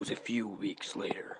was a few weeks later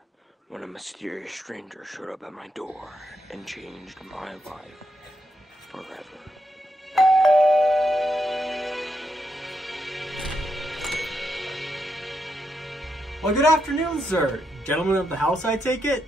when a mysterious stranger showed up at my door and changed my life forever. Well, good afternoon, sir. Gentlemen of the house, I take it?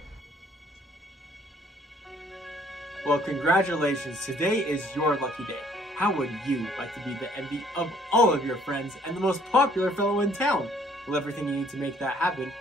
Well, congratulations. Today is your lucky day. How would you like to be the envy of all of your friends and the most popular fellow in town? Well, everything you need to make that happen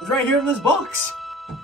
is right here in this box. Um,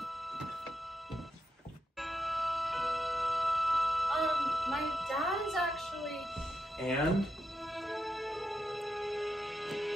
my dad is actually. And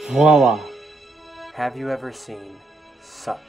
Voila! Have you ever seen such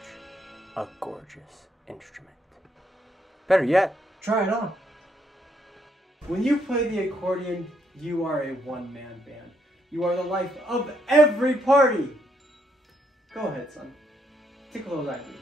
a gorgeous instrument? Better yet, try it on. When you play the accordion, you are a one-man band. You are the life of every party. Go ahead, son. Tickle those ivories.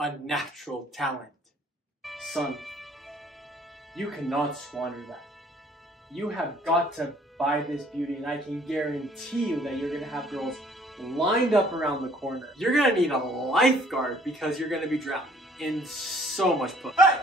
A natural talent. Son, you cannot squander that. You have got to buy this beauty, and I can guarantee you that you're gonna have girls lined up around the corner. You're gonna need a lifeguard because you're gonna be drowning in so much pussy. Hey!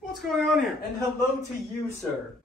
What's going on here? And hello to you, sir.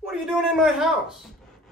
What are you doing in my house?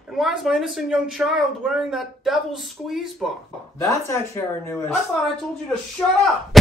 And why is my innocent young child wearing that devil's squeeze box? That's actually our newest. I thought I told you to shut up!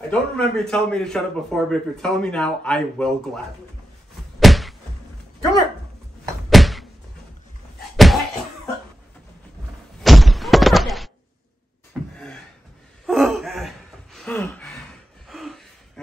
I don't remember you telling me to shut up before, but if you're telling me now, I will gladly. Come here!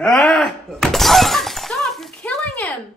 Ah! Stop! You're killing him!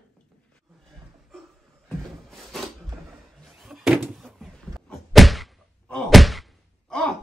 Oh! Oh!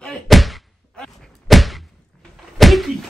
Hey! Nikki!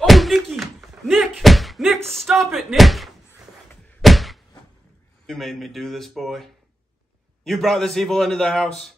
Oh, Nikki! Nick! Nick, stop it, Nick! You made me do this, boy. You brought this evil into the house.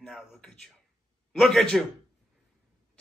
Now look at you. Look at you!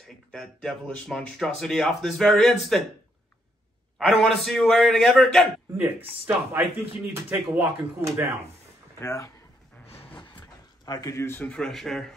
Take that devilish monstrosity off this very instant! I don't want to see you wearing it ever again! Nick, stop. I think you need to take a walk and cool down. Yeah. I could use some fresh air.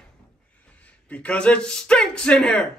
Because it stinks in here!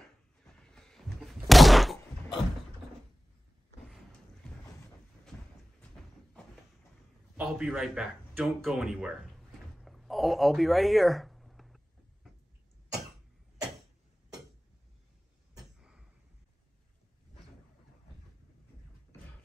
I'll be right back. Don't go anywhere. I'll, I'll be right here.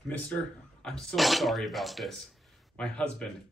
Mister, I'm so sorry about this. My husband,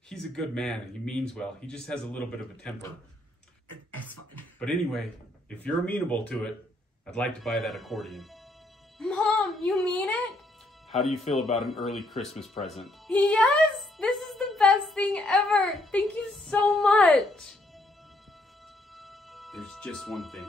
he's a good man and he means well. He just has a little bit of a temper. But anyway, if you're amenable to it, I'd like to buy that accordion. Mom, you mean it? How do you feel about an early Christmas present? Yes! This is the best thing ever! Thank you so much! There's just one thing.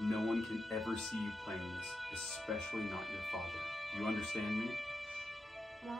No one can ever see you playing this, especially not your father. Do you understand me? Mom,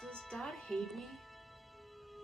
does Dad hate me?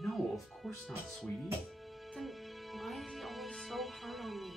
No, of course not, sweetie. Then why is he always so hard on me?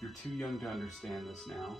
You're too young to understand this now.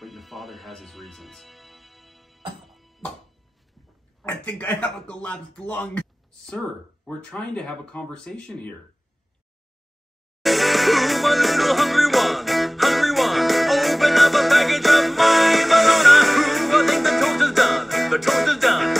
But your father has his reasons. I think I have a collapsed lung. Sir, we're trying to have a conversation here. The done. Is done.